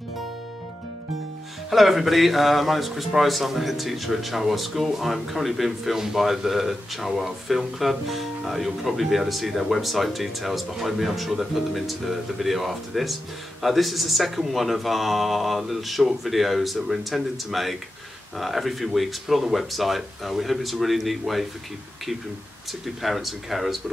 Hello everybody, uh, my name is Chris Bryce, I'm the head teacher at Cherwell School. I'm currently being filmed by the Cherwell Film Club. Uh, you'll probably be able to see their website details behind me, I'm sure they'll put them into the, the video after this. Uh, this is the second one of our little short videos that we're intending to make uh, every few weeks, put on the website. Uh, we hope it's a really neat way for keep, keeping particularly parents and carers, but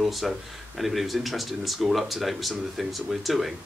also anybody who's interested in the school up to date with some of the things that we're doing.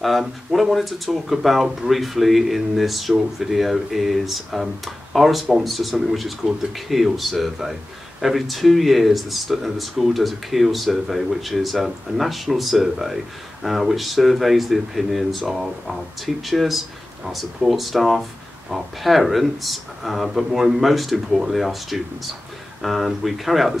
Um, what I wanted to talk about briefly in this short video is um, our response to something which is called the Keel Survey. Every two years the, uh, the school does a Keel Survey which is um, a national survey uh, which surveys the opinions of our teachers, our support staff, our parents, uh, but more and most importantly our students. And we carry out the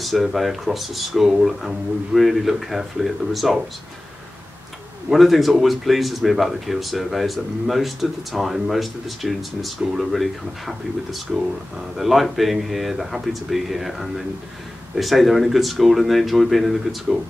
survey across the school and we really look carefully at the results. One of the things that always pleases me about the Keel survey is that most of the time, most of the students in the school are really kind of happy with the school. Uh, they like being here, they're happy to be here, and then they say they're in a good school and they enjoy being in a good school.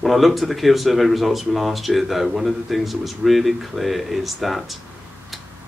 When I looked at the Keel survey results from last year, though, one of the things that was really clear is that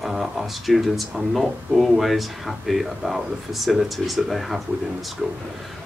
uh, our students are not always happy about the facilities that they have within the school.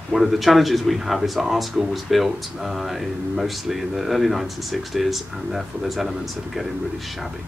One of the challenges we have is that our school was built uh, in mostly in the early 1960s and therefore there's elements that are getting really shabby.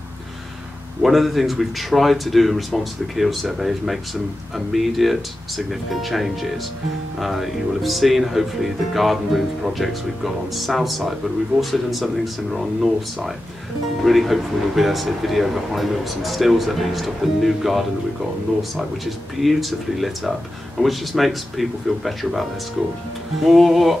One of the things we've tried to do in response to the Keel survey is make some immediate significant changes. Uh, you will have seen hopefully the garden rooms projects we've got on south side, but we've also done something similar on north side. I'm really hopeful you'll be able to see a video behind me, or some stills at least, of the new garden that we've got on north side, which is beautifully lit up and which just makes people feel better about their school. More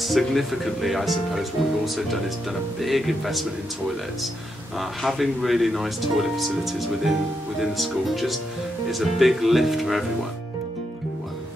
significantly, I suppose, what we've also done is done a big investment in toilets. Uh, having really nice toilet facilities within within the school just is a big lift for everyone.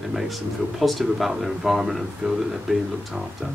It makes them feel positive about their environment and feel that they're being looked after.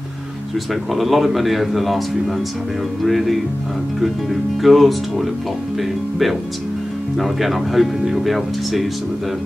So we spent quite a lot of money over the last few months having a really uh, good new girls' toilet block being built. Now again, I'm hoping that you'll be able to see some of the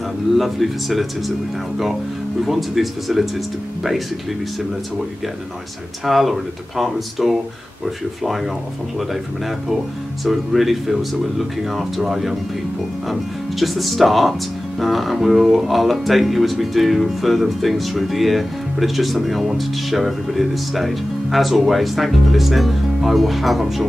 uh, lovely facilities that we've now got. We've wanted these facilities to basically be similar to what you get in a nice hotel or in a department store or if you're flying off on holiday from an airport. So it really feels that we're looking after our young people. Um, it's just the start uh, and we'll, I'll update you as we do further things through the year but it's just something I wanted to show everybody at this stage. As always, thank you for listening. I will have, I'm sure,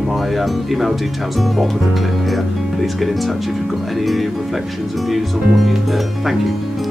my um, email details at the bottom of the clip here. Please get in touch if you've got any reflections or views on what you've heard. Thank you.